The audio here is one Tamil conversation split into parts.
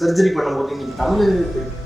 சர்ஜரி பண்ணும்போது இன்னைக்கு தமிழக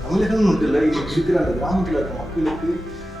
தமிழகம் மட்டும் இல்லை இன்னைக்கு இருக்கிற அந்த கிராமத்தில் இருக்க மக்களுக்கு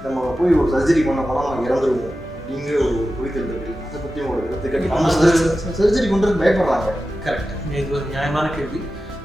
நம்ம போய் ஒரு சர்ஜரி பண்ண போனால் நம்ம இறந்துருவோம். அப்படிங்கிற ஒரு புரிதல் இருக்கு. அதை பற்றி ஒரு கருத்துக்கள் சர்ஜரி பண்ணுறது பயப்படுறாங்க. கரெக்ட் இது ஒரு நியாயமான கேள்வி.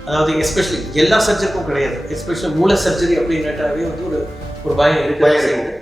அதாவது எஸ்பெஷலி எல்லா சர்ஜரிக்கும் கிடையாது. எஸ்பெஷலி மூளை சர்ஜரி அப்படின்னாட்டாவே வந்து ஒரு ஒரு பயம் இருக்கு. பயம் இருக்கு.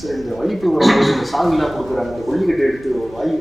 சார் இந்த வலிப்பு வரும்போது இந்த சாவிலாம் கொடுக்குறாங்க. கொல்லிக்கட்டை எடுத்து வாய்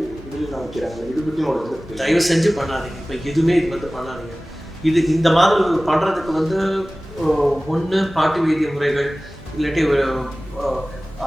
இதில் வைக்கிறாங்க இது பற்றியும் ஒரு தயவு செஞ்சு பண்ணாதீங்க. இப்போ எதுவுமே இது வந்து பண்ணாதீங்க. இது இந்த மாதிரி பண்ணுறதுக்கு வந்து ஒன்று பாட்டு வைத்திய முறைகள் இல்லாட்டி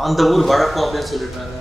அந்த ஊர் வழக்கம் அப்படின்னு சொல்லிடுறாங்க.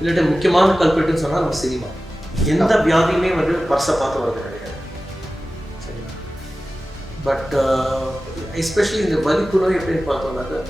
இல்லாட்டி முக்கியமான கல்பெட்டுன்னு சொன்னால் நம்ம சினிமா. எந்த வியாதியுமே வந்து பர்சை பார்த்து வரது கிடையாது. சரிங்களா? பட் எஸ்பெஷலி இந்த வலிப்புணர்வு எப்படின்னு பார்த்தோம்னாக்க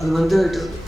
அது வந்து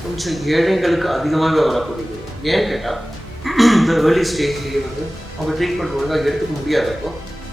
கொஞ்சம் ஏழைங்களுக்கு அதிகமாகவே வரக்கூடியது. ஏன்னு கேட்டால் இந்த ஏர்லி ஸ்டேஜ்லேயே வந்து அவங்க ட்ரீட்மெண்ட் ஒழுங்காக எடுத்துக்க முடியாதப்போ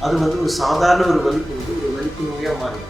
அது வந்து ஒரு சாதாரண ஒரு வலிப்பு வந்து ஒரு வலிப்பு நோயாக மாறிடும்.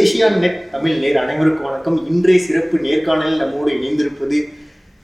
ஏசியான் நெட் தமிழ் நேர் அனைவருக்கும் வணக்கம். இன்றைய சிறப்பு நேர்காணலில் நம்மோடு இணைந்திருப்பது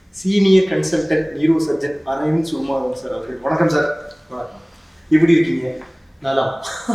senior consultant neuro surgeon Aravind Sukumaran sir அவர்கள். வணக்கம் சார். வணக்கம். எப்படி இருக்கீங்க? நல்லா.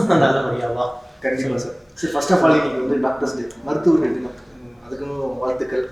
நல்ல முடியாவா கண்டிப்பாக sir. Sir. First of all இன்னைக்கு வந்து டாக்டர்ஸ் டே மருத்துவர்கள் தினம். அதுக்குன்னு வாழ்த்துக்கள்.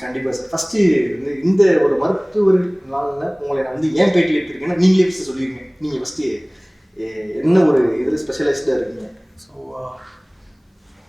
கண்டிப்பாக சார். ஃபஸ்ட்டு வந்து இந்த ஒரு மருத்துவர் நாளில் உங்களை நான் வந்து ஏன் பேட்டி எடுத்திருக்கேன்னா நீங்களே ஃபஸ்ட்டு சொல்லியிருக்கீங்க நீங்கள் ஃபஸ்ட்டு என்ன ஒரு இதில் ஸ்பெஷலைஸ்டாக இருக்கீங்க? ஸோ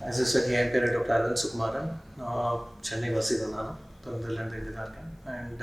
ஆஸ் இஸ் என் பேர் டாக்டர் அருண் சுகுமாரன். நான் சென்னை வசிதம் நான். பிறந்ததுலேருந்து இங்கே தான் இருக்கேன். And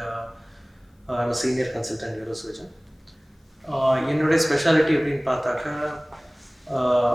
I'm senior consultant neuro surgeon என்னுடைய ஸ்பெஷாலிட்டி அப்படின்னு பார்த்தாக்கா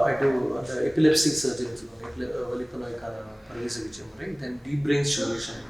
ஐ uh, டூ அந்த எபிலெப்சி சர்ஜன் சொல்லுவாங்க. Epile- வலிப்பு நோய்க்கான அறுவை சிகிச்சை முறை then deep brain stimulation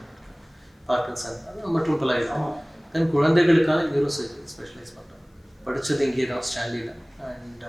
Parkinson மற்றும் பல இருக்கும் தென் குழந்தைகளுக்கான நியூரோ சர்ஜரி ஸ்பெஷலைஸ் பண்ணுறேன் படித்தது இங்கே தான் ஸ்டான்லியில். அண்ட்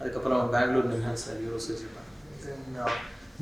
அதுக்கப்புறம் பெங்களூர் நிம்ஹான்ஸில் நியூரோ சர்ஜரி பண்ணேன் தென்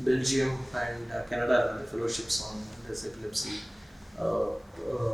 பெல்ஜியம் அண்ட் கனடா வந்து fellowships on this epilepsy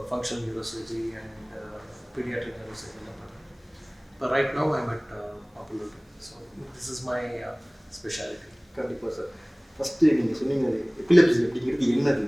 functional neuro surgery and paediatric neuro சர்ஜரிலாம் பண்ணுறேன் இப்போ right no I'm at popular so this is my speciality கண்டிப்பாக சார். ஃபஸ்ட்டு நீங்கள் சொன்னீங்க எபிலெப்சி அப்படிங்கிறது என்னது?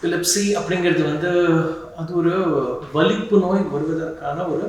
எபிலெப்சி அப்படிங்கிறது வந்து அது ஒரு வலிப்பு நோய் வருவதற்கான ஒரு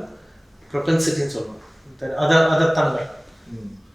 ப்ரொபென்சிட்டின்னு சொல்லுவோம். தெ- அதை அதை தாங்க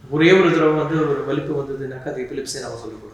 ஒரே ஒரு தடவை வந்து ஒரு வலிப்பு வந்ததுனாக்கா அது எபிலெப்சி நம்ம சொல்லக்கூடாது.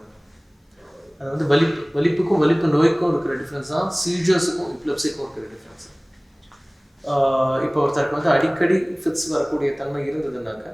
அது வந்து வலிப்பு வலிப்புக்கும் வலிப்பு நோய்க்கும் இருக்கிற டிஃப்ரென்ஸ் தான் சீஜர்ஸுக்கும் எபிலெப்சிக்கும் இருக்கிற டிஃப்ரென்ஸ் இப்போ ஒருத்தருக்கு வந்து அடிக்கடி ஃபிட்ஸ் வரக்கூடிய தன்மை இருந்ததுனாக்கா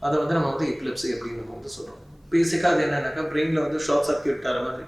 அதை வந்து நம்ம வந்து எபிலெப்சி அப்படின்னு நம்ம வந்து சொல்கிறோம் பேசிக்காக அது என்னன்னாக்கா பிரெயினில் வந்து ஷார்ட் சர்க்யூட் ஆகிற மாதிரி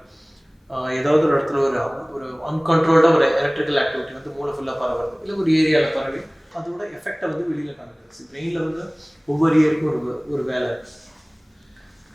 ஏதாவது ஒரு இடத்துல ஒரு ஒரு அன்கண்ட்ரோல்டாக ஒரு எலக்ட்ரிக்கல் ஆக்டிவிட்டி வந்து மூளை ஃபுல்லாக பரவுறது இல்லை ஒரு ஏரியாவில் பரவி அதோட எஃபெக்டை வந்து வெளியில் காமிக்கிறது. பிரெயினில் வந்து ஒவ்வொரு ஏரியாவுக்கும் ஒரு ஒரு வேலை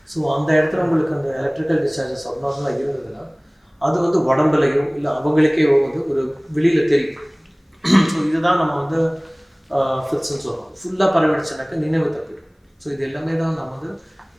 ஸோ அந்த இடத்துல உங்களுக்கு அந்த எலக்ட்ரிக்கல் டிஸ்சார்ஜஸ் அப்நார்மலாக இருந்ததுன்னா அது வந்து உடம்புலையோ இல்லை அவங்களுக்கே வந்து ஒரு வெளியில் தெரியும். ஸோ இதுதான் நம்ம வந்து ஃபிட்ஸ்ன்னு சொல்கிறோம் ஃபுல்லாக பரவிடுச்சுனாக்கா நினைவு தப்பிடும். ஸோ இது எல்லாமே தான் நம்ம வந்து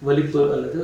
வலிப்பு அல்லது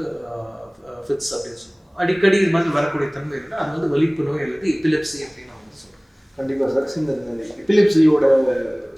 ஃபிட்ஸ் அப்படின்னு சொல்லுவோம் அடிக்கடி இது மாதிரி வரக்கூடிய தன்மை இருந்தால் அது வந்து வலிப்பு நோய் அல்லது எபிலெப்சி அப்படின்னு நம்ம வந்து சொல்கிறோம் கண்டிப்பாக சார் இந்த எபிலெப்சியோட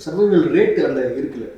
சர்வைவல் ரேட் அந்த இருக்குல்ல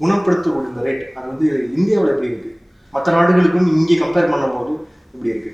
குணப்படுத்தக்கூடிய இந்த ரேட் அது வந்து இந்தியாவில் எப்படி இருக்கு? மற்ற நாடுகளுக்கும் இங்கே கம்பேர் பண்ணும்போது எப்படி இருக்கு?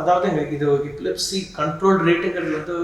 அதாவது எங்களுக்கு இது எபிலெப்சி கண்ட்ரோல் ரேட்டுங்கிறது வந்து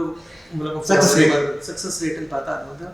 உங்களுக்கு Success rate. சக்ஸஸ் ரேட்டுன்னு பார்த்தா அது வந்து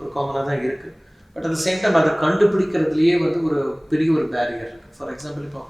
ஒரு காமனாக தான் இருக்குது பட் அட் சேம் டைம் அதை கண்டுபிடிக்கிறதுலையே வந்து ஒரு பெரிய ஒரு பேரியர் இருக்குது ஃபார் எக்ஸாம்பிள் இப்போ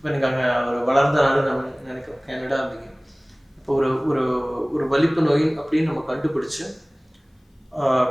இப்போ நீங்கள் அங்கே ஒரு வளர்ந்த நாடு நம்ம நினைக்கிறோம் கனடா அப்படிங்க. இப்போ ஒரு ஒரு ஒரு வலிப்பு நோய் அப்படின்னு நம்ம கண்டுபிடிச்சு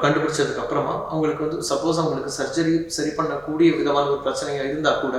கண்டுபிடிச்சதுக்கு அப்புறமா அவங்களுக்கு வந்து சப்போஸ் அவங்களுக்கு சர்ஜரி சரி பண்ணக்கூடிய விதமான ஒரு பிரச்சனைகள் இருந்தால் கூட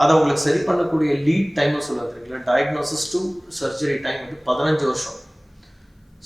அதை அவங்களுக்கு சரி பண்ணக்கூடிய லீட் டைம்னு சொல்லுவாங்க தெரியுங்களா? டயக்னோசிஸ் டு சர்ஜரி டைம் வந்து பதினஞ்சு வருஷம்.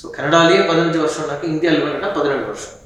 ஸோ கனடாலேயே பதினஞ்சு வருஷம்னாக்க இந்தியாவில் வேணும்னா பதினேழு வருஷம்.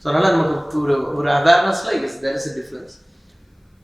ஸோ அதனால் நமக்கு ஒரு ஒரு அவேர்னஸில் is there is a difference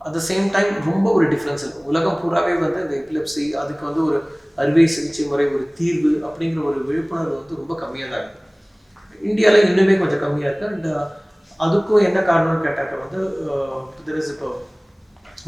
at the same time ரொம்ப ஒரு டிஃப்ரென்ஸ் இருக்கு. உலகம் பூராவே வந்து இந்த எபிலெப்சி அதுக்கு வந்து ஒரு அறுவை சிகிச்சை முறை ஒரு தீர்வு அப்படிங்கிற ஒரு விழிப்புணர்வு வந்து ரொம்ப கம்மியாக தான் இருக்கு. இந்தியாவில் இன்னுமே கொஞ்சம் கம்மியாக இருக்கு. அண்ட் அதுக்கும் என்ன காரணம்னு கேட்டாக்க வந்து இஸ் இப்போ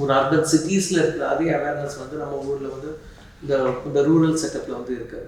ஒரு அர்பன் சிட்டிஸில் இருக்கிற அதே அவேர்னஸ் வந்து நம்ம ஊரில் வந்து இந்த இந்த ரூரல் செட்டப்பில் வந்து இருக்குது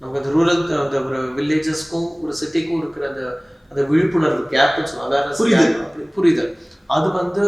நமக்கு அந்த ரூரல் அந்த ஒரு வில்லேஜஸ்க்கும் ஒரு சிட்டிக்கும் இருக்கிற அந்த அந்த விழிப்புணர்வு கேப்னு சொல்லுவோம் அவேர்னஸ் புரிதல். புரிதல் அது வந்து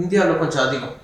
இந்தியாவில் கொஞ்சம் அதிகம்.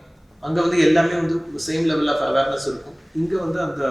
அங்கே வந்து எல்லாமே வந்து சேம் லெவல் ஆஃப் அவேர்னஸ் இருக்கும். இங்கே வந்து அந்த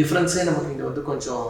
டிஃப்ரென்ஸே நமக்கு இங்கே வந்து கொஞ்சம்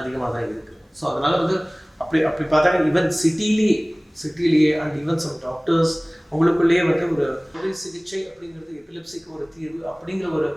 அதிகமாக தான் இருக்குது ஸோ அதனால் வந்து அப்படி அப்படி பார்த்தாங்க ஈவன் சிட்டிலேயே சிட்டிலேயே அண்ட் ஈவன் சம் டாக்டர்ஸ் அவங்களுக்குள்ளேயே வந்து ஒரு அறுவை சிகிச்சை அப்படிங்கிறது எபிலிப்சிக்கு ஒரு தீர்வு அப்படிங்கிற ஒரு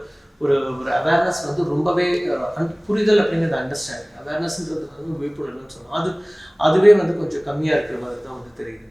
ஒரு ஒரு அவேர்னஸ் வந்து ரொம்பவே புரிதல் அப்படிங்கிறது அண்டர்ஸ்டாண்டிங் அவேர்னஸ்ன்றது வந்து விழிப்புணர்வுன்னு சொல்லணும் அது அதுவே வந்து கொஞ்சம் கம்மியாக இருக்கிற மாதிரி தான் வந்து தெரியுது.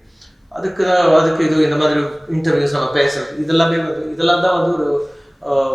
அதுக்கு தான் அதுக்கு இது இந்த மாதிரி இன்டர்வியூஸ் நம்ம பேசுறது. இதெல்லாமே வந்து இதெல்லாம் தான் வந்து ஒரு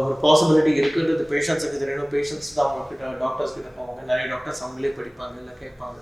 ஒரு பாசிபிலிட்டி இருக்குன்றது. பேஷண்ட்ஸுக்கு தெரியணும். பேஷண்ட்ஸ் தான் அவங்க கிட்ட டாக்டர்ஸ் கிட்ட போவாங்க. நிறைய டாக்டர்ஸ் அவங்களே படிப்பாங்க இல்லை கேட்பாங்க.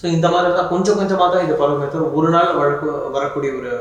ஸோ இந்த மாதிரி தான் கொஞ்சம் கொஞ்சமாக தான் இது பரவுமே தவிர ஒரு நாள் வழக்கு வரக்கூடிய ஒரு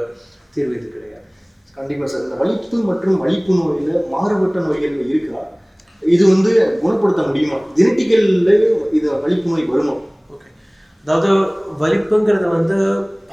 தீர்வு இது கிடையாது. கண்டிப்பா சார். இந்த வலிப்பு மற்றும் வலிப்பு நோயில மாறுபட்ட நோய்கள் இருக்கா? இது வந்து குணப்படுத்த முடியுமா? ஜெனட்டிக்கல்ல இது வலிப்பு நோய் வருமா? ஓகே அதாவது வலிப்புங்கிறது வந்து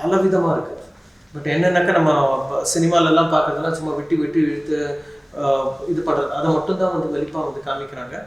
பல விதமா இருக்கு. பட் என்னென்னாக்கா நம்ம சினிமாலெல்லாம் பார்க்குறதுலாம் சும்மா வெட்டி வெட்டி இழுத்து இது பண்ணுறது அதை மட்டும்தான் வந்து வெளிப்பாக வந்து காமிக்கிறாங்க.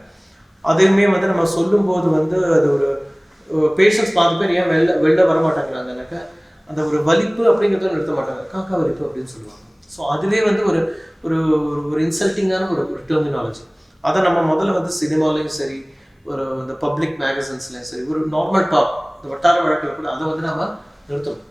அதையுமே வந்து நம்ம சொல்லும்போது வந்து அது ஒரு பேஷன்ஸ் பாதி பேர் ஏன் வெளில வெளில வர மாட்டாங்கிறாங்கனாக்கா அந்த ஒரு வலிப்பு அப்படிங்கிறத நிறுத்த மாட்டாங்க. காக்கா வலிப்பு அப்படின்னு சொல்லுவாங்க. ஸோ அதுவே வந்து ஒரு ஒரு ஒரு- ஒரு இன்சல்ட்டிங்கான ஒரு ஒரு டெர்மினாலஜி அதை நம்ம முதல்ல வந்து சினிமாலையும் சரி ஒரு இந்த பப்ளிக் மேகசின்ஸ்லையும் சரி ஒரு நார்மல் டாக் இந்த வட்டார வழக்கில் கூட அதை வந்து நம்ம நிறுத்தணும்.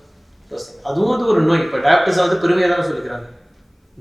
அதுவும் வந்து ஒரு நோய். இப்போ டயபிட்டிஸ் வந்து பெருமையாக தானே சொல்லிக்கிறாங்க.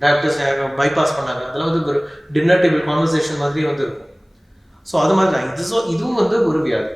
டயபிட்டிஸ் பைபாஸ் பண்ணாங்க. அதெல்லாம் வந்து ஒரு டின்னர் டேபிள் கான்வர்சேஷன் மாதிரி வந்து இருக்கும். ஸோ அது மாதிரி தான். இது ஸோ இதுவும் வந்து ஒரு வியாதி.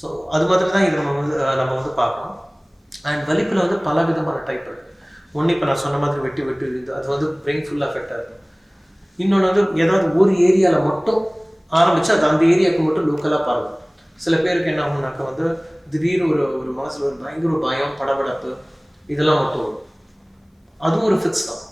ஸோ அது மாதிரி தான் இது நம்ம வந்து நம்ம வந்து பார்க்கணும். அண்ட் வலிப்பில் வந்து பல விதமான டைப் இருக்குது ஒன்று இப்போ நான் சொன்ன மாதிரி வெட்டி வெட்டி விழுந்து அது வந்து பிரெயின் ஃபுல் அஃபெக்டாக இருக்கும். இன்னொன்று வந்து ஏதாவது ஒரு ஏரியாவில் மட்டும் ஆரம்பித்து அது அந்த ஏரியாவுக்கு மட்டும் லோக்கலாக பரவும். சில பேருக்கு என்ன ஆகும்னாக்கா வந்து திடீர்னு ஒரு ஒரு மனசில் ஒரு பயங்கர பயம் படபடப்பு இதெல்லாம் மட்டும் வரும். அதுவும் ஒரு ஃபிக்ஸ் தான்.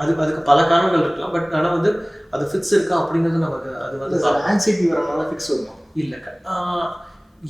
அது அதுக்கு பல காரணங்கள் இருக்கலாம் பட் ஆனால் வந்து அது ஃபிக்ஸ் இருக்கா அப்படிங்கிறது நமக்கு அது வந்து ஆன்சைட்டி வரனால ஃபிக்ஸ் வருமா. இல்லை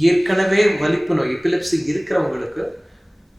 ஏற்கனவே வலிப்பு நோய் எபிலிப்சி இருக்கிறவங்களுக்கு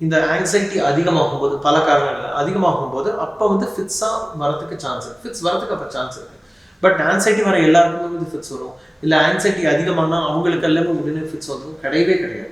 இந்த ஆங்ஸைட்டி அதிகமாகும் போது பல காரணங்கள் அதிகமாகும் போது அப்போ வந்து ஃபிட்ஸாக வரதுக்கு சான்ஸ் இருக்கு. ஃபிட்ஸ் வரதுக்கு அப்போ சான்ஸ் இருக்கு. பட் ஆன்சைட்டி வர எல்லாருக்குமே வந்து ஃபிட்ஸ் வரும். இல்லை ஆங்ஸைட்டி அதிகமானா அவங்களுக்கு எல்லாமே உடனே ஃபிட்ஸ் வந்துடும் கிடையவே கிடையாது.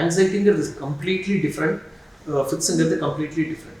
ஆங்ஸைட்டிங்கிறது கம்ப்ளீட்லி டிஃப்ரெண்ட் ஃபிட்ஸுங்கிறது கம்ப்ளீட்லி டிஃப்ரெண்ட்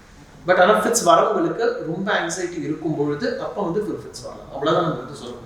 பட் ஆனால் ஃபிட்ஸ் வரவங்களுக்கு ரொம்ப ஆங்ஸைட்டி இருக்கும் பொழுது அப்போ வந்து ஃபிட்ஸ் வரலாம். அவ்வளோதான் நம்ம வந்து சொல்ல முடியும்.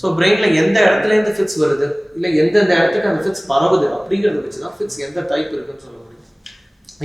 ஸோ பிரெயினில் எந்த இடத்துல இருந்து ஃபிட்ஸ் வருது? இல்லை எந்தெந்த இடத்துக்கு அந்த ஃபிட்ஸ் பரவுது? அப்படிங்கிறத வச்சு தான் ஃபிட்ஸ் எந்த டைப் இருக்குன்னு சொல்ல முடியும்.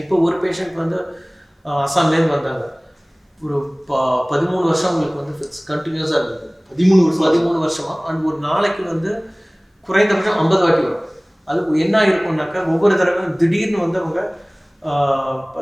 இப்போ ஒரு பேஷண்ட் வந்து அசாம்லேருந்து வந்தாங்க. ஒரு ப பதிமூணு வருஷம் அவங்களுக்கு வந்து ஃபிட்ஸ் கண்டினியூஸாக இருந்தது. பதிமூணு வருஷம் பதிமூணு வருஷமா? அண்ட் ஒரு நாளைக்கு வந்து குறைந்தபட்சம் ஐம்பது வாட்டி வரும். அது என்ன இருக்கும்னாக்கா ஒவ்வொரு தடவையும் திடீர்னு வந்து அவங்க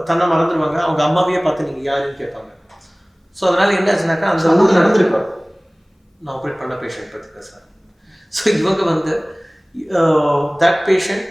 தன்னை மறந்துடுவாங்க அவங்க அம்மாவையே பார்த்து நீங்கள் யாருன்னு கேட்பாங்க. ஸோ அதனால என்ன ஆச்சுனாக்கா அந்த அது ஊரில் நடந்திருக்கா? நான் ஆப்ரேட் பண்ண பேஷண்ட் பற்றி பேசுகிறேன் ஸோ இவங்க வந்து தட் பேஷண்ட்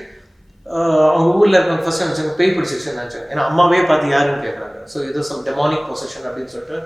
அவங்க ஊரில் இருக்கவங்க ஃபர்ஸ்ட் நினச்சாங்க பேய் பிடிச்சிருச்சுன்னு நினச்சாங்க. ஏன்னா அம்மாவே பார்த்து யாருன்னு கேட்குறாங்க. ஸோ ஏதோ சம் டெமானிக் பொசிஷன் அப்படின்னு சொல்லிட்டு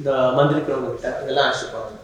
இந்த மந்திரிக்கிறவங்க கிட்ட இதெல்லாம் அழைச்சிட்டு போகிறாங்க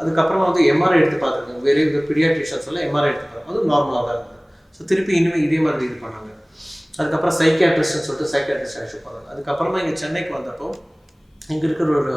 அதுக்கப்புறமா வந்து எம்ஆர்ஐ எடுத்து பார்த்துருக்காங்க. வேறு இந்த பீடியாட்ரிஷியன்ஸ் எல்லாம் எம்ஆர்ஐ எடுத்து பார்த்தாங்க அதுவும் நார்மலாக தான் இருந்தது. ஸோ திருப்பி இனிமேல் இதே மாதிரி இது பண்ணாங்க. அதுக்கப்புறம் சைக்கியாட்ரிஸ்ட்னு சொல்லிட்டு சைக்கியாட்ரிஸ்ட் அழைச்சிட்டு போனாங்க அதுக்கப்புறமா இங்கே சென்னைக்கு வந்தப்போ இங்கே இருக்கிற ஒரு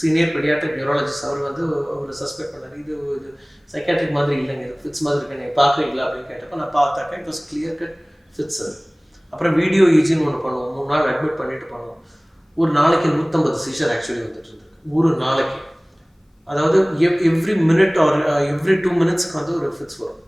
சீனியர் பெடியாட்ரிக் நியூராலஜிஸ்ட் அவர் வந்து ஒரு சஸ்பெக்ட் பண்ணார். இது இது சைக்காட்ரிக் மாதிரி இல்லைங்க இது ஃபிட்ஸ் மாதிரி இருக்கு நீங்கள் பார்க்குறீங்களா அப்படின்னு கேட்டப்போ நான் பார்த்தாக்க it was clear cut fits அப்புறம் வீடியோ ஈஜின்னு ஒன்று பண்ணுவோம். மூணு நாள் அட்மிட் பண்ணிட்டு பண்ணுவோம். ஒரு நாளைக்கு நூற்றம்பது சீஷர் ஆக்சுவலி வந்துட்டு இருந்திருக்கு. ஒரு நாளைக்கு. அதாவது every minute or every two மினிட்ஸ்க்கு வந்து ஒரு ஃபிட்ஸ் வரும்.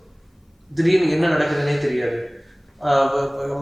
திடீர்னு என்ன நடக்குதுன்னே தெரியாது.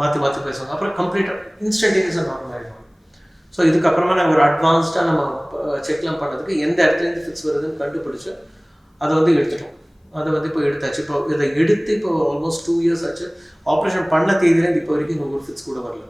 மாற்றி மாற்றி பேசுவாங்க. அப்புறம் கம்ப்ளீட்டாக இன்ஸ்டன்டேனியஸாக நார்மல் ஆகிடும் ஸோ இதுக்கப்புறமா நாங்கள் ஒரு அட்வான்ஸ்டாக நம்ம செக்லாம் பண்ணதுக்கு எந்த இடத்துலேருந்து ஃபிக்ஸ் வருதுன்னு கண்டுபிடிச்சு அதை வந்து எடுத்துட்டோம். அதை வந்து இப்போ எடுத்தாச்சு. இப்போ இதை எடுத்து இப்போ ஆல்மோஸ்ட் டூ இயர்ஸ் ஆச்சு. ஆப்ரேஷன் பண்ண தேதியிலேருந்து இப்போ வரைக்கும் இங்கே ஒரு ஃபிக்ஸ் கூட வரல.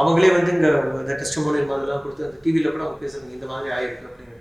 அவங்களே வந்து இங்கே இந்த மொழி மாதிரிலாம் கொடுத்து அந்த டிவியில் கூட அவங்க பேசுகிறாங்க இந்த மாதிரி ஆயிருக்கு அப்படின்னு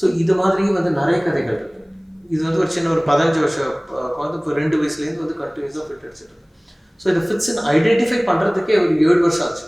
ஸோ இது மாதிரியும் வந்து நிறைய கதைகள் இருக்கு. இது வந்து ஒரு சின்ன ஒரு பதினஞ்சு வருஷம் குழந்தை இப்போ ரெண்டு வயசுலேருந்து வந்து கண்டினியூஸாக ஃபிட் அடிச்சிட்டு இருக்கு. ஸோ இந்த ஃபிட்ஸ் ஐடென்டிஃபை பண்ணுறதுக்கே ஒரு ஏழு வருஷம் ஆச்சு.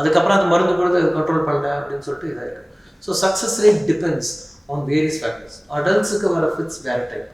அதுக்கப்புறம் அந்த மருந்து கூட கண்ட்ரோல் பண்ணல அப்படின்னு சொல்லிட்டு இதாயிருக்கு so success rate depends on various factors அடல்ட்ஸுக்கு வர ஃபிட்ஸ் வேற டைப்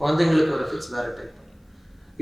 குழந்தைங்களுக்கு வர ஃபிட்ஸ் வேற டைப்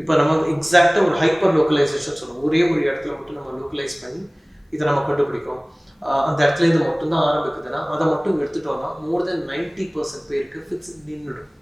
இப்போ நம்ம எக்ஸாக்டாக ஒரு ஹைப்பர் லோக்கலைசேஷன் சொல்லுவோம் ஒரே ஒரு இடத்துல மட்டும் நம்ம லோக்கலைஸ் பண்ணி இதை நம்ம கண்டுபிடிக்கும் அந்த இடத்துல இருந்து மட்டும்தான் ஆரம்பிக்குதுன்னா அதை மட்டும் எடுத்துட்டோம்னா மோர் தென் நைன்டி பர்சன்ட் பேருக்கு ஃபிட்ஸ் நின்றுடும்.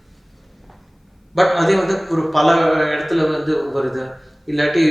பட் அதே வந்து ஒரு பல இடத்துல வந்து வருது. இல்லாட்டி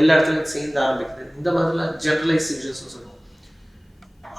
எல்லா இடத்துலையும் சேர்ந்து ஆரம்பிக்குது. இந்த மாதிரிலாம் ஜென்ரலைஸ் சீரியஸ்னு சொல்லுவோம்.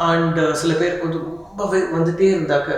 அண்ட் சில பேருக்கு வந்து ரொம்பவே வந்துட்டே இருந்தாக்க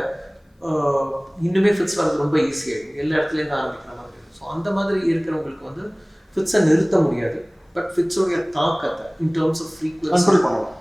இன்னுமே ஃபிட்ஸ் வர்றது ரொம்ப ஈஸியாகிடும் எல்லா இடத்துலேருந்து ஆரம்பிக்கிற மாதிரி ஸோ அந்த மாதிரி இருக்கிறவங்களுக்கு வந்து ஃபிட்ஸை நிறுத்த முடியாது. பட் ஃபிட்ஸோடைய தாக்கத்தை இன் டேர்ம்ஸ் ஆஃப் ஃப்ரீக்வன்சி பண்ணலாம்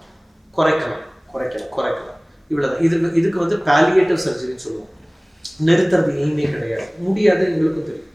குறைக்கலாம். குறைக்கலாம் குறைக்கலாம். இவ்வளோதான் இதுக்கு இதுக்கு வந்து பாலியேட்டிவ் சர்ஜரின்னு சொல்லுவோம். நிறுத்துறது எய்மே கிடையாது. முடியாது எங்களுக்கும் தெரியும்.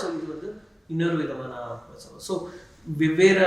ஸோ இது வந்து இன்னொரு விதமான ஸோ வெவ்வேறு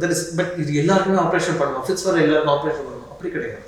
தட் இஸ் பட் இது எல்லாருக்குமே ஆப்ரேஷன் பண்ணணும் ஃபிட்ஸ் வர எல்லாருக்கும் ஆப்ரேஷன் பண்ணுவோம். அப்படி கிடையாது.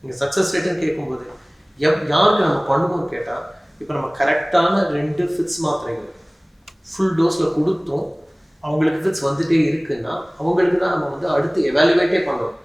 நீங்கள் சக்ஸஸ் ரேட்டுன்னு கேட்கும்போது எப் யாருக்கு நம்ம பண்ணுவோம் கேட்டால் இப்போ நம்ம கரெக்டான ரெண்டு ஃபிட்ஸ் மாத்திரைகள் ஃபுல் டோஸில் கொடுத்தோம். அவங்களுக்கு ஃபிட்ஸ் வந்துட்டே இருக்குன்னா அவங்களுக்கு தான் நம்ம வந்து அடுத்து எவாலுவேட்டே பண்ணுறோம்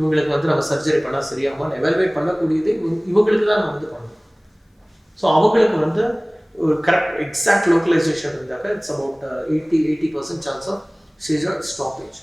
இவங்களுக்கு வந்து நம்ம சர்ஜரி பண்ணால் சரியாகுமா? எவாலுவேட் பண்ணக்கூடியது இவங்க- இவங்களுக்கு தான் நம்ம வந்து பண்ணணும். ஸோ அவங்களுக்கு வந்து ஒரு கரெக்ட் எக்ஸாக்ட் லோக்கலைசேஷன் இருந்தாக்க it's about eighty eighty percent chance of seizure stoppage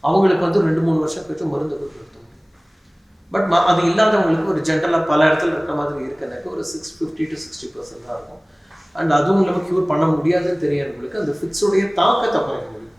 அவங்களுக்கு வந்து ரெண்டு மூணு வருஷம் கழிச்சு மருந்து கொடுத்து பட் அது இல்லாதவங்களுக்கு ஒரு ஜென்ரலாக பல இடத்துல இருக்கிற மாதிரி இருக்குனாக்க ஒரு six fifty to sixty percent தான் இருக்கும். அண்ட் அதுவும் இல்லாமல் க்யூர் பண்ண முடியாதுன்னு தெரியறவங்களுக்கு அந்த ஃபிட்ஸுடைய தாக்கத்தை குறைக்க முடியும்.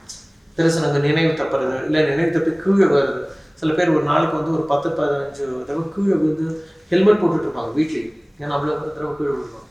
தெரிசு நாங்கள் நினைவு தப்புறது இல்லை நினைவு தப்பி கீழே வருது. சில பேர் ஒரு நாளைக்கு வந்து ஒரு பத்து பதினஞ்சு தடவை கீழே விழுந்து ஹெல்மெட் போட்டுட்டு இருப்பாங்க வீட்லேயும் ஏன்னா அவ்வளோ தடவை கீழே விழுவாங்க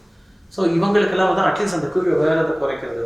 ஸோ இவங்களுக்கெல்லாம் வந்து அட்லீஸ்ட் அந்த கீழே வேறதை குறைக்கிறது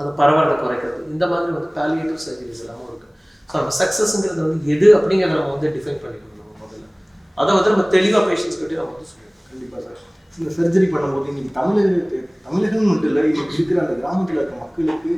அது பரவறதை குறைக்கிறது இந்த மாதிரி வந்து பாலியேட்டிவ் சர்ஜரிஸ் எல்லாமும் இருக்குது ஸோ நம்ம சக்ஸஸ்ங்கிறது வந்து எது அப்படிங்கிறத நம்ம வந்து டிஃபைன் பண்ணிக்கணும் நம்ம முதல்ல. அதை வந்து நம்ம தெளிவாக பேஷண்ட்ஸ் கிட்டே நம்ம வந்து சொல்லணும் கண்டிப்பாக சார். இந்த சர்ஜரி பண்ணும்போது இன்னைக்கு தமிழக தமிழகம் மட்டும் இல்லை இன்னைக்கு இருக்கிற அந்த கிராமத்தில் இருக்க மக்களுக்கு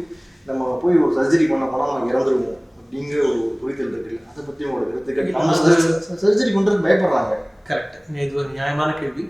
நம்ம போய் ஒரு சர்ஜரி பண்ண போனால் நம்ம இறந்துருவோம். அப்படிங்கிற ஒரு புரிதல் இருக்கு. அதை பற்றி உங்களோட கருத்துக்கள் சர்ஜரி பண்ணுறது பயப்படுறாங்க. கரெக்ட் இது ஒரு நியாயமான கேள்வி.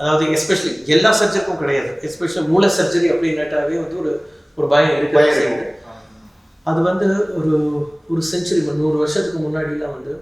அதாவது எஸ்பெஷலி எல்லா சர்ஜருக்கும் கிடையாது. எஸ்பெஷலி மூளை சர்ஜரி அப்படின்னாட்டாவே வந்து ஒரு ஒரு பயம் இருக்கு. அது வந்து ஒரு ஒரு செஞ்சுரி நூறு வருஷத்துக்கு முன்னாடிலாம் வந்து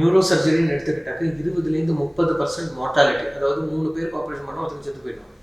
நியூரோ சர்ஜரின்னு எடுத்துக்கிட்டாக்க இருபதுலேருந்து முப்பது பர்சன்ட் மார்ட்டாலிட்டி அதாவது மூணு பேருக்கு ஆப்ரேஷன் பண்ணால் ஒருத்தங்க செத்து போயிடுவாங்க.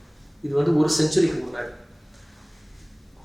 இது வந்து ஒரு செஞ்சுரிக்கு முன்னாடி.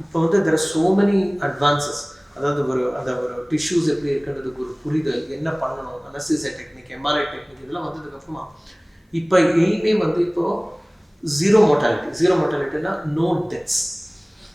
இப்போ வந்து there are so many advances அதாவது ஒரு அந்த ஒரு டிஷ்யூஸ் எப்படி இருக்குன்றதுக்கு ஒரு புரிதல் என்ன பண்ணணும் அனசிச டெக்னிக் எம்ஆர்ஐ டெக்னிக் இதெல்லாம் வந்ததுக்கப்புறமா இப்போ எய்மே வந்து இப்போது ஜீரோ மோட்டாலிட்டி ஜீரோ மோட்டாலிட்டினா நோ டெத்ஸ்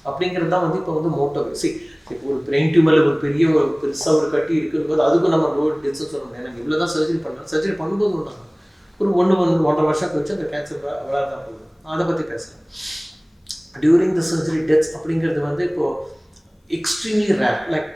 அப்படிங்கிறது தான் வந்து இப்போ வந்து மோட்டோ சி இப்போ ஒரு பிரெயின் டியூமரில் ஒரு பெரிய ஒரு பெருசாக ஒரு கட்டி இருக்கும்போது அதுக்கும் நம்ம லோ டெத்ஸ் சொல்ல முடியாது எனக்கு இவ்வளோ தான் சர்ஜரி பண்ணலாம் சர்ஜரி பண்ணும்போது ஒன்றாங்க ஒரு ஒன்று ஒன்று ஒன்றரை வருஷம் கழிச்சு அந்த கேன்சர் வளர்தான் போகுது அதை பற்றி பேசலாம். டியூரிங் த சர்ஜரி டெத்ஸ் அப்படிங்கிறது வந்து இப்போது எக்ஸ்ட்ரீம்லி ரேர் லைக்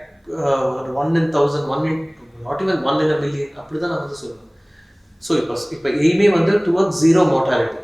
ஒரு one in thousand one in not even one in a million அப்படி தான் நான் வந்து சொல்லுவேன் ஸோ இப்போ இப்போ எய்மே வந்து டுவர்க் ஜீரோ மோட்டாலிட்டி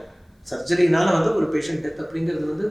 சர்ஜரினால வந்து ஒரு பேஷண்ட் டெத் அப்படிங்கிறது வந்து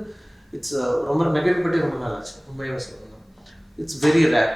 இட்ஸ் uh, ரொம்ப நெகட்டிவிட்டி ரொம்ப நாள் ஆச்சு. உண்மையாக சொல்லணும் it's very rare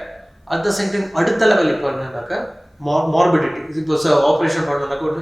at the same time அடுத்த லெவல் இப்போ என்னன்னாக்கா மார் மார்பிடிட்டி இப்போ ஆப்ரேஷன் பண்ணனாக்கா ஒரு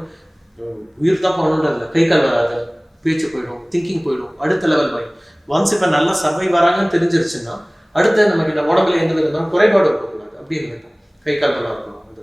உயிர் தான் பண்ணணுன்றது கை கால் வராது பேச்சு போயிடும் திங்கிங் போயிடும். அடுத்த லெவல் பயம் ஒன்ஸ் இப்போ நல்லா சர்வை வராங்கன்னு தெரிஞ்சிருச்சுன்னா அடுத்து நமக்கு இந்த உடம்புல எந்த விதமான குறைபாடு இருக்கக்கூடாது. அப்படின்னு நினைப்போம் கை கால் நல்லா இருக்கணும். அது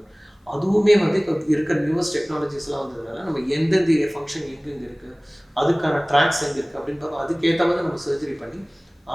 அதுவுமே வந்து இப்போ இருக்கிற நியூவஸ்ட் டெக்னாலஜிஸ்லாம் வந்ததுனால நம்ம எந்தெந்த ஃபங்க்ஷன் எங்கெங்க இருக்குது அதுக்கான ட்ராக்ஸ் எங்கே இருக்குது அப்படின்னு பார்த்தோம் அதுக்கேற்ற மாதிரி நம்ம சர்ஜரி பண்ணி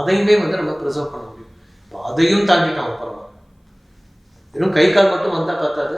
அதையுமே வந்து நம்ம ப்ரிசர்வ் பண்ண முடியும். இப்போ அதையும் தாண்டிட்டாங்க பரவாயில்ல. வெறும் கை கால் மட்டும் வந்தால் பார்த்தாது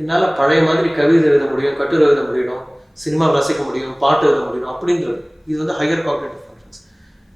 என்னால் பழைய மாதிரி கவிதை எழுத முடியும் கட்டுரை எழுத முடியும் சினிமா ரசிக்க முடியும் பாட்டு எழுத முடியும் அப்படின்றது. இது வந்து ஹையர் காக்னேட்டிவ் ஃபங்க்ஷன்ஸ்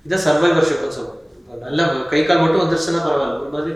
இதை சர்வைவர்ஷிப்னு சொல்லுவோம் நல்ல கை கால் மட்டும் வந்துருச்சுன்னா பரவாயில்ல. ஒரு மாதிரி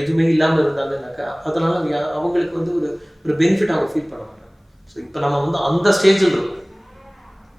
எதுவுமே இல்லாமல் இருந்தாங்கன்னாக்கா அதனால அவங்களுக்கு வந்து ஒரு ஒரு பெனிஃபிட் அவங்க ஃபீல் பண்ண மாட்டாங்க. ஸோ இப்போ நம்ம வந்து அந்த ஸ்டேஜில் இருக்கோம்.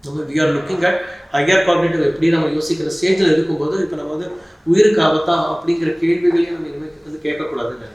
நம்ம we are looking at higher cognitive எப்படி நம்ம யோசிக்கிற ஸ்டேஜில் இருக்கும்போது இப்போ நம்ம வந்து உயிருக்கு ஆபத்தா அப்படிங்கிற கேள்விகளையும் நம்ம இனிமேல் வந்து கேட்கக்கூடாதுன்னு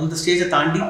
அந்த ஸ்டேஜை தாண்டி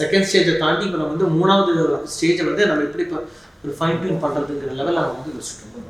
செகண்ட் ஸ்டேஜை தாண்டி இப்போ நம்ம வந்து மூணாவது ஸ்டேஜை வந்து நம்ம எப்படி இப்போ ஒரு ஃபைன் டியூன் பண்ணுறதுங்கிற லெவலில் நம்ம வந்து யோசிச்சுட்டு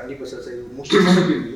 கண்டிப்பாக சார். சார் இது முக்கியமான கேள்வி.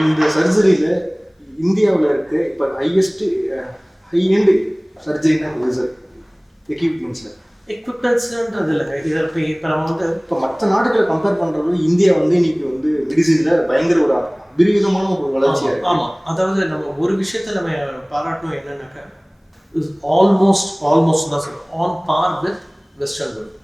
இந்த சர்ஜரியில் இந்தியாவில் இருக்க. இப்போ ஹையஸ்ட் ஹை எண்ட் சர்ஜரினா இது சார் எக்யூப்மெண்ட் சார் எக்யூப்மெண்ட்ஸ்ன்றது இல்லைங்க இதில் இப்போ இப்போ நம்ம வந்து இப்போ மற்ற நாடுகளை கம்பேர் பண்ணுறப்போ இந்தியா வந்து இன்னைக்கு வந்து மெடிசினில் பயங்கர ஒரு அபரிவிதமான ஒரு வளர்ச்சியாக இருக்கு. ஆமாம் அதாவது நம்ம ஒரு விஷயத்தை நம்ம பாராட்டணும் என்னன்னாக்கா இஸ் ஆல்மோஸ்ட் ஆல்மோஸ்ட் தான் சொல்லுவோம் on par with western world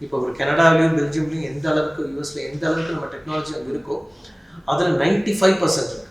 இப்போ ஒரு கனடாவிலையும் பெல்ஜியம்லையும் எந்த அளவுக்கு யூஎஸ்ல எந்த அளவுக்கு நம்ம டெக்னாலஜி அங்கே இருக்கோ அதில் நைன்டி ஃபைவ் பர்சன்ட் இருக்கு.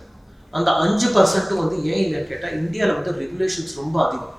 அந்த அஞ்சு பர்சன்ட்டும் வந்து ஏன் இல்லைன்னு கேட்டால் இந்தியாவில் வந்து ரெகுலேஷன்ஸ் ரொம்ப அதிகம்.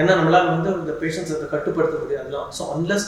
ஏன்னா நம்மளால வந்து இந்த பேஷண்ட்ஸ் அதை கட்டுப்படுத்த முடியாதுலாம் ஸோ அன்லஸ்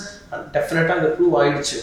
டெஃபினட்டாக இந்த ப்ரூவ் ஆயிடுச்சு.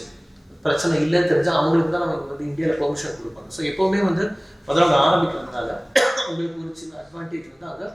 பிரச்சனை இல்லைன்னு தெரிஞ்சால் அவங்களுக்கு தான் நமக்கு வந்து இந்தியாவில் பெர்மிஷன் கொடுப்பாங்க. ஸோ எப்போவுமே வந்து முதல்ல ஆரம்பிக்கிறதுனால உங்களுக்கு ஒரு சின்ன அட்வான்டேஜ் வந்து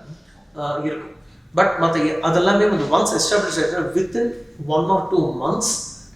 அங்கே இருக்கும். பட் மற்ற அதெல்லாமே வந்து ஒன்ஸ் எஸ்டாப்ளிஷ் ஆகிடுச்சா within one or two months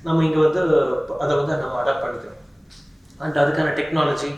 நம்ம இங்கே வந்து அதை வந்து நம்ம அடாப்ட் பண்ணிக்கிறோம் அண்ட் அதுக்கான டெக்னாலஜி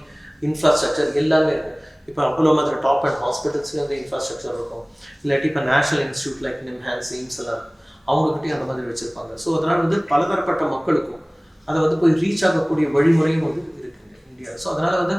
இன்ஃப்ராஸ்ட்ரக்சர் எல்லாமே இருக்கு. இப்போ அப்போலோ மாதிரி டாப் அண்ட் ஹாஸ்பிட்டல்ஸ்லேயும் அந்த இன்ஃப்ராஸ்ட்ரக்சர் இருக்கும். இல்லாட்டி இப்போ national institute like NIMHANS AIIMS எல்லாம் அவங்ககிட்டயும் அந்த மாதிரி வச்சுருப்பாங்க. ஸோ அதனால் வந்து பலதரப்பட்ட மக்களுக்கும் அதை வந்து போய் ரீச் ஆகக்கூடிய வழிமுறையும் வந்து இருக்குங்க இந்தியா ஸோ அதனால் வந்து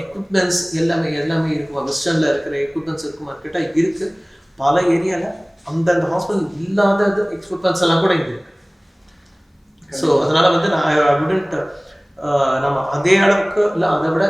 எக்யூப்மெண்ட்ஸ் எல்லாமே எல்லாமே இருக்கும்? வெஸ்டர்னில் இருக்கிற எக்யூப்மெண்ட்ஸ் இருக்குமா? மார்க்கெட்டாக இருக்குது பல ஏரியாவில் அந்தந்த ஹாஸ்பிட்டல் இல்லாத எக்யூப்மெண்ட்ஸ் எல்லாம் கூட இங்கே இருக்கு. ஸோ அதனால வந்து நான் ஐ நம்ம அதே அளவுக்கு இல்லை அதை விட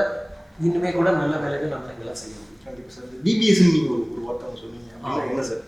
இன்னுமே கூட நல்ல வேலைகள் நம்ம இங்கெல்லாம் செய்ய முடியும். கண்டிப்பா சார். டிபிஎஸ் நீங்க ஒரு வார்த்தை சொன்னீங்க. என்ன சார்?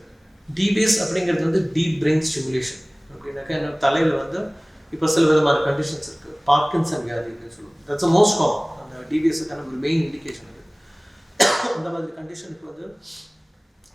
டிபிஎஸ் அப்படிங்கிறது வந்து டீப் பிரெயின் ஸ்டிமுலேஷன் அப்படின்னாக்கா என்னோட தலையில் வந்து இப்போ சில விதமான கண்டிஷன்ஸ் இருக்கு. பார்க்கின்சன் வியாதி அப்படின்னு சொல்லுவோம் தட்ஸ் மோஸ்ட் காமன் அந்த டிபிஎஸ்க்கான ஒரு மெயின் இண்டிகேஷன் அது. அந்த மாதிரி கண்டிஷனுக்கு வந்து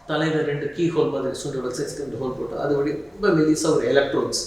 தலையில் ரெண்டு கீ ஹோல் மாதிரி சுண்டல் சைஸ்க்கு ரெண்டு ஹோல் போட்டு அது வழி ரொம்ப மெலிசாக ஒரு எலக்ட்ரோட்ஸ்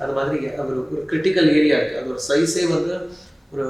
அது மாதிரி ஒரு ஒரு கிரிட்டிக்கல் ஏரியா இருக்குது அது ஒரு சைஸே வந்து ஒரு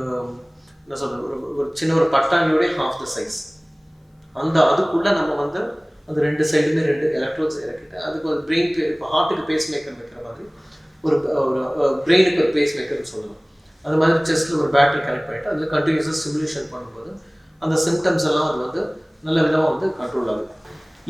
என்ன சொல்கிறது ஒரு ஒரு சின்ன ஒரு பட்டாணியோட ஹாஃப் த சைஸ் அந்த அதுக்குள்ளே நம்ம வந்து அந்த ரெண்டு சைடுமே ரெண்டு எலக்ட்ரோட்ஸ் இறக்கிட்டு அதுக்கு ஒரு பிரெயின் இப்போ ஹார்ட்டுக்கு பேஸ் மேக்கர் வைக்கிற மாதிரி ஒரு ஒரு பிரெயினுக்கு ஒரு பேஸ் மேக்கர்னு சொல்லலாம். அது மாதிரி செஸ்ட்டில் ஒரு பேட்டரி கனெக்ட் பண்ணிவிட்டு அதில் கண்டினியூஸாக சிமுலேஷன் பண்ணும்போது அந்த சிம்டம்ஸ் எல்லாம் அது வந்து நல்ல விதமாக வந்து கண்ட்ரோல் ஆகுது.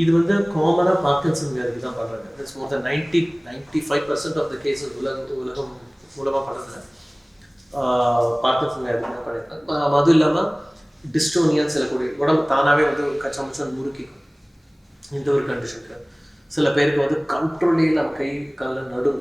இது வந்து காமனாக பார்க்கின்சன் வியாதிக்கு தான் பண்ணுறாங்க it's more than ninety ninety five percent of the cases உலகம் உலகம் மூலமாக பண்ணுறது பார்க்கின்சன் வியாதிக்கு தான் பண்ணியிருக்காங்க அதுவும் இல்லாமல் டிஸ்டோனியான்னு சொல்லக்கூடிய உடம்பு தானாகவே வந்து கச்சமச்சம் முறுக்கிக்கும். இந்த ஒரு கண்டிஷனுக்கு சில பேருக்கு வந்து கண்ட்ரோலே நம்ம கை காலில் நடு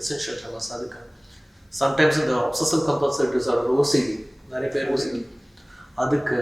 எசென்ஷியல் ட்ரமஸ் அதுக்கு. சம்டைம்ஸ் இந்த obsessive compulsive disorder ஓசிடி நிறைய பேர் ஓசிடி அதுக்கு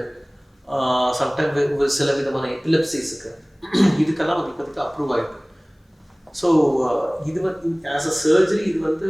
சம்டைம் சில விதமான எபிலப்சிஸுக்கு இதுக்கெல்லாம் வந்து இப்போதைக்கு அப்ரூவ் ஆயிருக்கு ஸோ இது வந்து ஆஸ் அ சர்ஜரி இது வந்து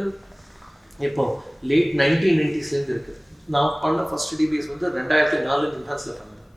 இப்போ லேட் நைன்டீன் நைன்டிஸ்லேருந்து இருக்குது நான் பண்ண ஃபர்ஸ்ட் டிபிஎஸ் வந்து ரெண்டாயிரத்தி நாலு நிம்ஹான்ஸில் பண்ணேன்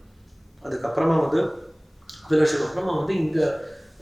அதுக்கப்புறமா வந்து அது வருஷத்துக்கு அப்புறமா வந்து இங்கே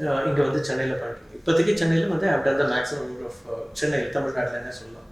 uh, இங்கே வந்து சென்னையில் பண்ணிட்டேன். இப்போதைக்கு சென்னையில் வந்து I've done the maximum number of Chennai தமிழ்நாட்டில் சொல்லலாம்.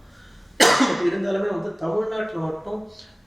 இருந்தாலுமே வந்து தமிழ்நாட்டில் மட்டும்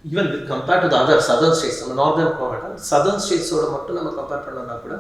even with compare to the other southern states நம்ம நார்தர்ன் போக சதர்ன் ஸ்டேட்ஸோட மட்டும் நம்ம கம்பேர் பண்ணோம்னா கூட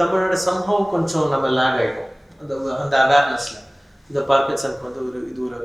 தமிழ்நாடு சம்பவம் கொஞ்சம் நம்ம லேக் ஆகிட்டோம் அந்த அந்த அவேர்னஸில் இந்த பார்க்கின்சனுக்கு வந்து ஒரு இது ஒரு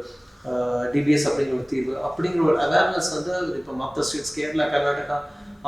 டிபிஎஸ் அப்படிங்கிற ஒரு தீர்வு. அப்படிங்கிற ஒரு அவேர்னஸ் வந்து இப்போ மற்ற ஸ்டேட்ஸ் கேரளா கர்நாடகா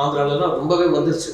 ஆந்திராலலாம் ரொம்பவே வந்துருச்சு.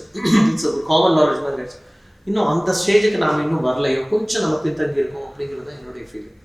இட்ஸ் ஒரு காமன் நாலேஜ் மாதிரி ஆயிடுச்சு. இன்னும் அந்த ஸ்டேஜுக்கு நாம் இன்னும் வரலையோ கொஞ்சம் நம்ம பின்தங்கி இருக்கோம் அப்படிங்கிறது தான் என்னுடைய ஃபீலிங்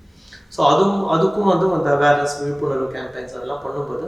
ஸோ அதுவும் அதுக்கும் வந்து அந்த அவேர்னஸ் விழிப்புணர்வு கேம்பெயின்ஸ் அதெல்லாம் பண்ணும்போது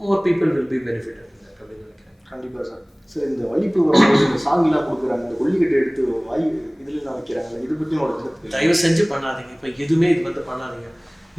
more people will be benefit அப்படின்னு நினைக்கிறேன். கண்டிப்பாக சார். சார் இந்த வலிப்பு வரும்போது இந்த சாங்கிலாம் கொடுக்குறாங்க. இந்த கொல்லிக்கட்டை எடுத்து வாய் இதுல நான் வைக்கிறாங்க. இது பற்றி உங்களோட கருத்து தயவு செஞ்சு பண்ணாதீங்க. இப்போ எதுவுமே இது வந்து பண்ணாதீங்க.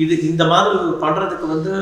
இது இந்த மாதிரி பண்ணுறதுக்கு வந்து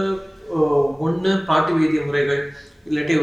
ஒன்று பாட்டு வேதிய முறைகள் இல்லாட்டி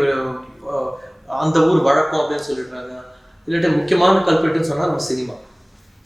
அந்த ஊர் வழக்கம் அப்படின்னு சொல்லிடுறாங்க. இல்லாட்டி முக்கியமான கல்பெட்டுன்னு சொன்னால் நம்ம சினிமா.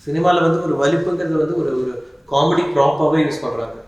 சினிமாவில் வந்து ஒரு வலிப்புங்கிறது வந்து ஒரு ஒரு காமெடி ப்ராப்பாகவே யூஸ் பண்ணுறாங்க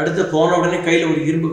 அடுத்து போன உடனே கையில் ஒரு இரும்பு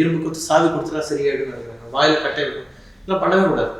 இரும்பு கொடுத்து சாவி கொடுத்துட்டா சரியாயிடும் வாயில் கட்டை இருக்கும். இதெல்லாம் பண்ணவே கூடாது.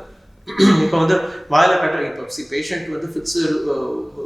இப்போ வந்து வாயில் கட்ட இப்போ சி பேஷண்ட் வந்து ஃபிக்ஸ்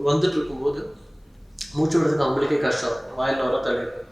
வந்துட்டு இருக்கும்போது மூச்சு விடுறதுக்கு அவங்களுக்கே கஷ்டம். வாயில் வர தள்ளி இருக்கும்.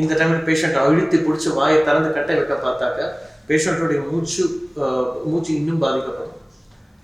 இந்த டைமில் பேஷண்ட் அழுத்தி பிடிச்சி வாயை திறந்து கட்டை வைக்க பார்த்தாக்க பேஷண்ட்டோடைய மூச்சு மூச்சு இன்னும் பாதிக்கப்படும்.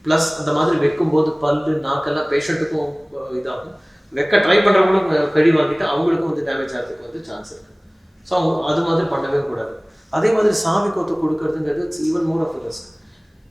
ப்ளஸ் அந்த மாதிரி வைக்கும்போது பல்லு நாக்கெல்லாம் பேஷண்ட்டுக்கும் இதாகும். வெக்க ட்ரை பண்ணுறவங்களும் கழி வாங்கிட்டு அவங்களுக்கும் வந்து டேமேஜ் ஆகிறதுக்கு வந்து சான்ஸ் இருக்குது ஸோ அவங்க அது மாதிரி பண்ணவே கூடாது. அதே மாதிரி சாமி கொத்து கொடுக்கறதுங்கிறது ஈவன் மோர் ஆஃப் ரிஸ்க்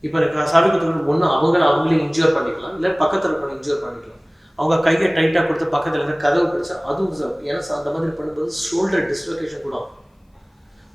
இப்போ எனக்கு ஒன்று அவங்கள அவங்களே இன்ஜூர் பண்ணிக்கலாம். இல்லை பக்கத்தில் இருக்கணும் இன்ஜூர் பண்ணிக்கலாம். அவங்க கையை டைட்டாக கொடுத்து பக்கத்தில் இருக்க கதவு பிடிச்சா அதுவும் ஏன்னா அந்த மாதிரி பண்ணும்போது ஷோல்டர் டிஸ்லொகேஷன் கூட ஆகும்.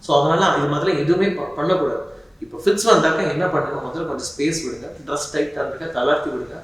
ஸோ அதனால் இது மாதிரிலாம் எதுவுமே பண்ணக்கூடாது. இப்போ ஃபிட்ஸ் வந்தாக்க என்ன பண்ணுங்க முதல்ல கொஞ்சம் ஸ்பேஸ் விடுங்க. ட்ரெஸ் டைட்டாக இருக்க தளர்த்தி விடுங்க.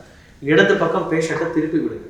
இடது பக்கம் பேஷண்ட்டை திருப்பி விடுங்க.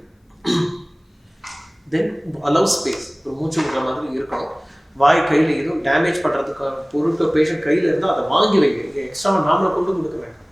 தென் அலவ் ஸ்பேஸ் ஒரு மூச்சு விடுற மாதிரி இருக்கணும். வாய் கையில் எதுவும் டேமேஜ் பண்ணுறதுக்கான பொருட்கள் பேஷண்ட் கையில் இருந்தால் அதை வாங்கி வைங்க. எக்ஸ்ட்ரா நாமளை கொண்டு கொடுக்க வேண்டாம்.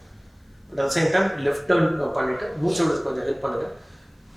But at same time left turn பண்ணிவிட்டு மூச்சு விடுறது கொஞ்சம் ஹெல்ப் பண்ணுங்கள்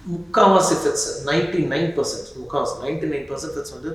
முக்காவாசி ஃபிட்ஸ் நைன்டி நைன் பர்சன்ட் முக்காவாசி நைன்டி நைன் பர்சன்ட் ஃபிட்ஸ் வந்து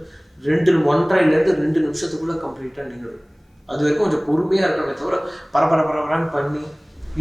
ரெண்டு ஒன்றரைலேருந்து ரெண்டு நிமிஷத்துக்குள்ளே கம்ப்ளீட்டாக நிகழும் அது வரைக்கும் கொஞ்சம் பொறுமையாக இருக்கணுமே தவிர பரபர பரபரான்னு பண்ணி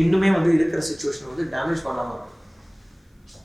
இன்னுமே வந்து இருக்கிற சுச்சுவேஷன் வந்து டேமேஜ் பண்ணாமல் இருக்கும்.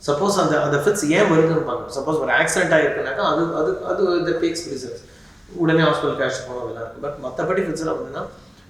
சப்போஸ் அந்த அந்த ஃபிட்ஸ் ஏன் வருதுன்னு பார்க்கணும் சப்போஸ் ஒரு ஆக்சிடென்ட் ஆகிருக்குனாக்கா அது அது அது இந்த டேக்ஸ் ரிசர்ச் உடனே ஹாஸ்பிட்டல் கேஷ் போனோம் அதெல்லாம் இருக்கும் பட் மற்றபடி ஃபிட்ஸ்லாம் வந்துன்னா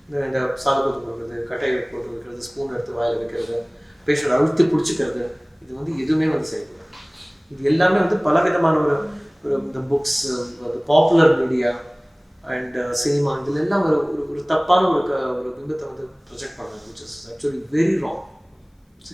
இந்த இந்த சாது கொத்து கொடுக்குறது கட்டையை போட்டு வைக்கிறது ஸ்பூன் எடுத்து வாயில் வைக்கிறது பேஷண்ட் அழுத்தி பிடிச்சிக்கிறது இது வந்து எதுவுமே வந்து செய்யக்கூடாது. இது எல்லாமே வந்து பல விதமான ஒரு ஒரு இந்த புக்ஸ் அந்த பாப்புலர் மீடியா அண்ட் சினிமா இதில் எல்லாம் ஒரு ஒரு ஒரு தப்பான ஒரு க- ஒரு பிம்பத்தை வந்து ப்ரொஜெக்ட் பண்ணுறது which is actually very wrong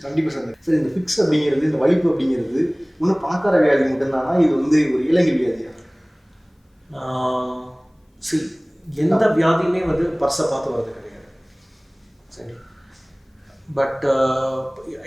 கண்டிப்பாக சார். சார் இந்த ஃபிக்ஸ் அப்படிங்கிறது இந்த வலிப்பு அப்படிங்கிறது இன்னும் பணக்கார வியாதி மட்டும்தானா? இது வந்து ஒரு இலங்கை வியாதியா? சரி எந்த வியாதியுமே வந்து பர்ஸை பார்த்து வர்றது கிடையாது. சரி. பட்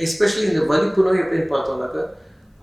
எஸ்பெஷலி இந்த வலிப்பு நோய் எப்படின்னு பார்த்தோம்னாக்கா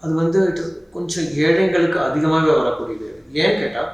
அது வந்து கொஞ்சம் ஏழைங்களுக்கு அதிகமாகவே வரக்கூடியது. ஏன் கேட்டால்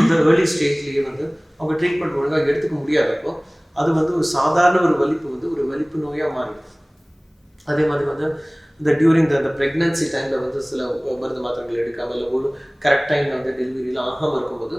இந்த ஏர்லி ஸ்டேஜ்லேயே வந்து அவங்க ட்ரீட்மெண்ட் ஒழுங்காக எடுத்துக்க முடியாதப்போ அது வந்து ஒரு சாதாரண ஒரு வலிப்பு வந்து ஒரு வலிப்பு நோயாக மாறிடும் அதே மாதிரி வந்து இந்த டியூரிங் இந்த ப்ரெக்னன்சி டைமில் வந்து சில மருந்து மாத்திரைகள் எடுக்காமல் இல்லை ஒரு கரெக்ட் டைமில் வந்து டெலிவரியில் ஆகாமல் இருக்கும்போது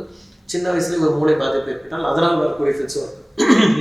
சின்ன வயசுலேயே ஒரு மூளை பாதிப்பு ஏற்பட்டால் அதனால் வரக்கூடிய ஃபிட்ஸும் வரும்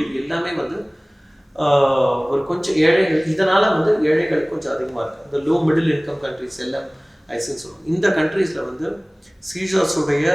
இது எல்லாமே வந்து ஒரு கொஞ்சம் ஏழைகள் இதனால் வந்து ஏழைகள் கொஞ்சம் அதிகமாக இருக்குது இந்த லோ மிடில் இன்கம் கண்ட்ரிஸ் எல்லாம் ஐசின்னு சொல்லுவோம் இந்த கண்ட்ரீஸில் வந்து சீசர்ஸுடைய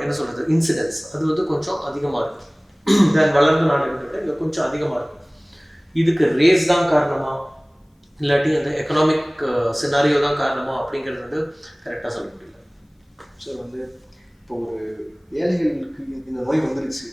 என்ன சொல்கிறது இன்சிடென்ட்ஸ் அது வந்து கொஞ்சம் அதிகமாக இருக்குது தென் வளர்ந்த நாடுகள் இங்கே கொஞ்சம் அதிகமாக இருக்கும் இதுக்கு ரேஸ் தான் காரணமாக இல்லாட்டி அந்த எக்கனாமிக் சினாரியோ தான் காரணமா அப்படிங்கிறது வந்து கரெக்டாக சொல்ல முடியல. சார் வந்து இப்போ ஒரு ஏழைகளுக்கு இந்த நோய் வந்துருச்சு.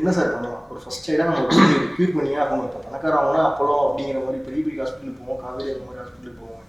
என்ன சார் பண்ணலாம்? ஒரு ஃபர்ஸ்ட் எய்டாக நம்ம க்யூர் பண்ணியே ஆகணும். இப்போ பணக்காரன் ஆகணும் அப்போலோ அப்படிங்கிற மாதிரி பெரிய பெரிய ஹாஸ்பிட்டல் போவோம். காவேரி அந்த மாதிரி ஹாஸ்பிட்டல் போவோம்.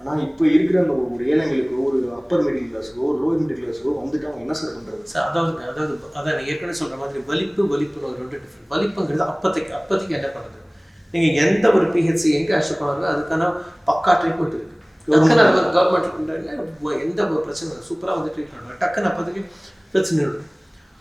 ஆனால் இப்போ இருக்கிற அந்த ஒரு ஏழைங்களுக்கோ ஒரு அப்பர் மிடில் கிளாஸுக்கோ ஒரு லோவர் மிடில் கிளாஸுக்கோ வந்துட்டு அவங்க என்ன சார் பண்ணுறது சார் அதாவது அதாவது அதான் ஏற்கனவே சொல்ற மாதிரி வலிப்பு வலிப்புன்னு ஒரு ரெண்டு டிஃப்ரெண்ட் வலிப்புங்கிறது அப்போதைக்கு அப்போதைக்கு என்ன பண்ணுது? நீங்கள் எந்த ஒரு பிஹெச்சி எங்கே அஷ்டம் பண்ணாலும் அதுக்கான பக்கா ட்ரீட்மெண்ட் இருக்கு. டக்குன்னு கவர்மெண்ட் எந்த ஒரு பிரச்சனை சூப்பராக வந்து ட்ரீட் பண்ணுறாங்க டக்குன்னு அப்போதைக்கு பிரச்சனை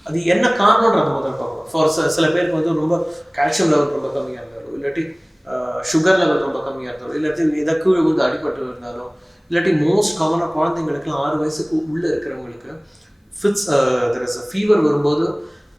அது என்ன காரணம்ன்றத முதல்ல பார்க்கணும் ஃபார் சில பேருக்கு வந்து ரொம்ப கால்சியம் லெவல் ரொம்ப கம்மியாக இருந்தாலும் இல்லாட்டி சுகர் லெவல் ரொம்ப கம்மியாக இருந்தாலும் இல்லாட்டி எதை கீழே வந்து அடிபட்டு இருந்தாலும் இல்லாட்டி மோஸ்ட் காமனாக குழந்தைங்களுக்குலாம் ஆறு வயசுக்கு உள்ளே இருக்கிறவங்களுக்கு ஃபிட்ஸ் ஃபீவர் வரும்போது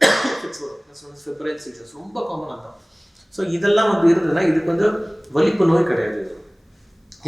ஃபிட்ஸ் வரும். ஃபெப்ரைல் சீசன்ஸ் ரொம்ப காமனாக தான் ஸோ இதெல்லாம் வந்து இருந்ததுன்னா இதுக்கு வந்து வலிப்பு நோய் கிடையாது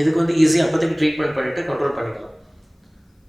இதுக்கு வந்து ஈஸியாக அப்போதைக்கு ட்ரீட்மெண்ட் பண்ணிட்டு கண்ட்ரோல் பண்ணிக்கலாம்.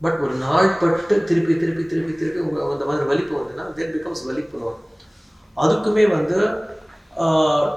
பட் ஒரு நாள் பட்டு திருப்பி திருப்பி திருப்பி திருப்பி உங்கள் அந்த மாதிரி வலிப்பு வந்துன்னா தென் பிகம்ஸ் வலிப்பு நோய். அதுக்குமே வந்து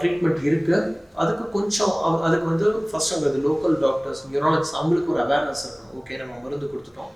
ட்ரீட்மெண்ட் இருக்கு. அதுக்கு கொஞ்சம் அதுக்கு வந்து ஃபர்ஸ்ட் அங்கே லோக்கல் டாக்டர்ஸ் நியூராலஜிஸ்ட் அவங்களுக்கு ஒரு அவேர்னஸ் இருக்கணும். ஓகே நம்ம மருந்து கொடுத்துட்டோம்.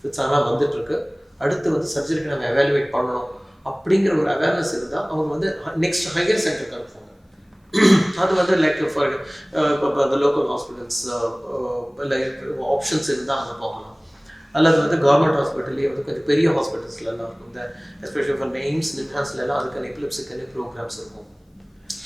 ஃபிட்ஸ் ஆனால் வந்துட்டு அடுத்து வந்து சர்ஜரிக்கு நம்ம எவாலுவேட் பண்ணணும். அப்படிங்கிற ஒரு அவேர்னஸ் இருந்தால் அவங்க வந்து நெக்ஸ்ட் ஹையர் சென்டருக்கு அது வந்து லைக் ஃபார் இப்போ அந்த லோக்கல் ஹாஸ்பிட்டல்ஸ் இல்லை ஆப்ஷன்ஸ் இருந்தால் அங்கே போகலாம். அல்லது வந்து கவர்மெண்ட் ஹாஸ்பிட்டல்லே வந்து கொஞ்சம் பெரிய ஹாஸ்பிட்டல்ஸ்லாம் இருக்கும். இந்த எஸ்பெஷலி ஃபார் எய்ம்ஸ் நிம்ஹான்ஸ்லாம் அதுக்கான எபிலிப்ஸுக்கான ப்ரோக்ராம்ஸ் இருக்கும்.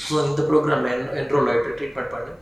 ஸோ இந்த ப்ரோக்ராம் என் என்ரோல் ஆகிட்டு ட்ரீட்மெண்ட் பண்ணி.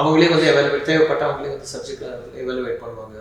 அவங்களே வந்து எவாலுவேட் தேவைப்பட்ட அவங்களே வந்து சர்ஜிக்கல் எவாலுவேட் பண்ணுவாங்க.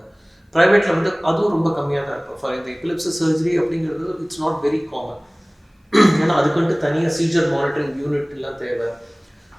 ப்ரைவேட்டில் வந்து அதுவும் ரொம்ப கம்மியாக தான் இருக்கும். ஃபார் இந்த எபிலிப்ஸ் சர்ஜரி அப்படிங்கிறது இட்ஸ் நாட் வெரி காமன் ஏன்னா அதுக்குன்ட்டு தனியாக சீஜர் மானிட்டரிங் யூனிட்லாம் தேவை.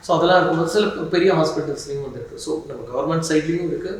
ஸோ அதெல்லாம் இருக்கும்போது சில பெரிய ஹாஸ்பிட்டல்ஸ்லேயும் வந்து இருக்குது ஸோ நம்ம கவர்மெண்ட் சைட்லேயும் இருக்குது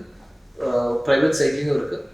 ப்ரைவேட் சைட்லேயும் இருக்குது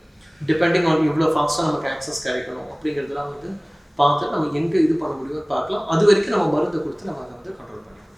டிபெண்டிங் ஆன் இவ்வளோ ஃபாஸ்ட்டாக நமக்கு ஆக்சஸ் கிடைக்கணும் அப்படிங்கிறதுலாம் வந்து பார்த்து நம்ம எங்கே இது பண்ண முடியுமோ பார்க்கலாம். அது வரைக்கும் நம்ம மருந்து கொடுத்து நம்ம அதை வந்து கண்ட்ரோல் பண்ணலாம்.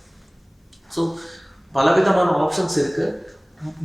ஸோ பலவிதமான ஆப்ஷன்ஸ் இருக்குது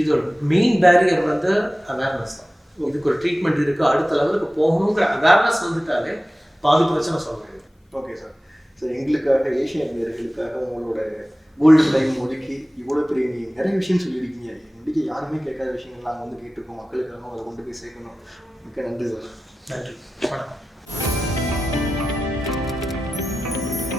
இதோட மெயின் பேரியர் வந்து அவேர்னஸ் தான். இதுக்கு ஒரு ட்ரீட்மெண்ட் இருக்குது அடுத்த லெவலுக்கு போகணுங்கிற அவேர்னஸ் வந்துட்டாலே பாதி பிரச்சனை சொல்ல முடியாது ஓகே சார் சார் எங்களுக்காக ஏஷியன் நேர்களுக்காக உங்களோட கோல்டு டைம் ஒதுக்கி இவ்வளோ பெரிய நீ நிறைய விஷயம் சொல்லியிருக்கீங்க. முடிக்க யாருமே கேட்காத விஷயங்கள் நாங்கள் வந்து கேட்டிருக்கோம். மக்களுக்காக அதை கொண்டு போய் சேர்க்கணும். மிக்க நன்றி சார். நன்றி. வணக்கம்.